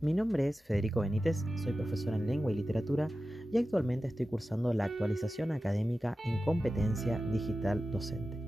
Mi nombre es Federico Benítez, soy profesor en lengua y literatura y actualmente estoy cursando la actualización académica en competencia digital docente.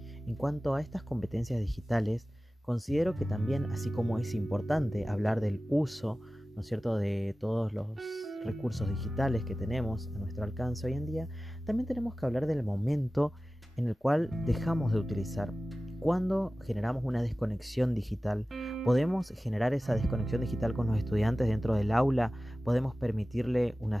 En cuanto a estas competencias digitales, considero que también, así como es importante hablar del uso, ¿no es cierto?, de todos los recursos digitales que tenemos a nuestro alcance hoy en día, también tenemos que hablar del momento en el cual dejamos de utilizar. Cuando generamos una desconexión digital, podemos generar esa desconexión digital con los estudiantes dentro del aula, podemos permitirle una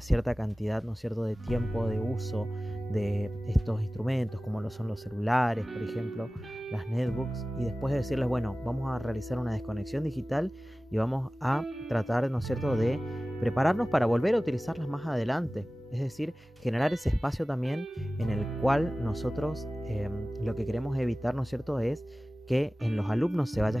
cierta cantidad, ¿no cierto?, de tiempo de uso de estos instrumentos, como lo son los celulares, por ejemplo, las netbooks, y después de decirles, bueno, vamos a realizar una desconexión digital y vamos a tratar, ¿no es cierto?, de prepararnos para volver a utilizarlas más adelante. Es decir, generar ese espacio también en el cual nosotros eh, lo que queremos evitar, ¿no es cierto?, es que en los alumnos se vaya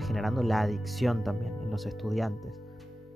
generando la adicción también, en los estudiantes,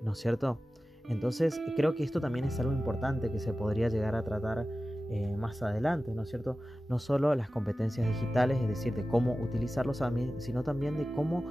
¿no es cierto? Entonces creo que esto también es algo importante que se podría llegar a tratar eh, más adelante, ¿no es cierto? No solo las competencias digitales, es decir, de cómo utilizarlos, sino también de cómo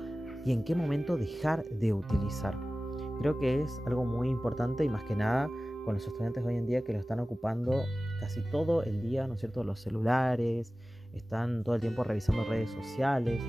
y en qué momento dejar de utilizar. Creo que es algo muy importante y más que nada con los estudiantes hoy en día que lo están ocupando casi todo el día, ¿no es cierto? Los celulares, están todo el tiempo revisando redes sociales,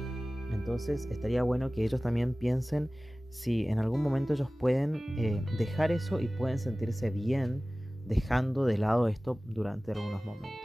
entonces estaría bueno que ellos también piensen si en algún momento ellos pueden eh, dejar eso y pueden sentirse bien dejando de lado esto durante algunos momentos.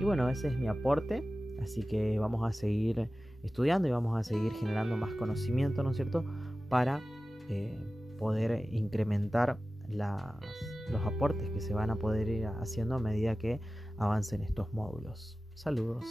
Y bueno, ese es mi aporte, así que vamos a seguir estudiando y vamos a seguir generando más conocimiento, ¿no es cierto?, para eh, poder incrementar los aportes que se van a poder ir haciendo a medida que avancen estos módulos. Saludos.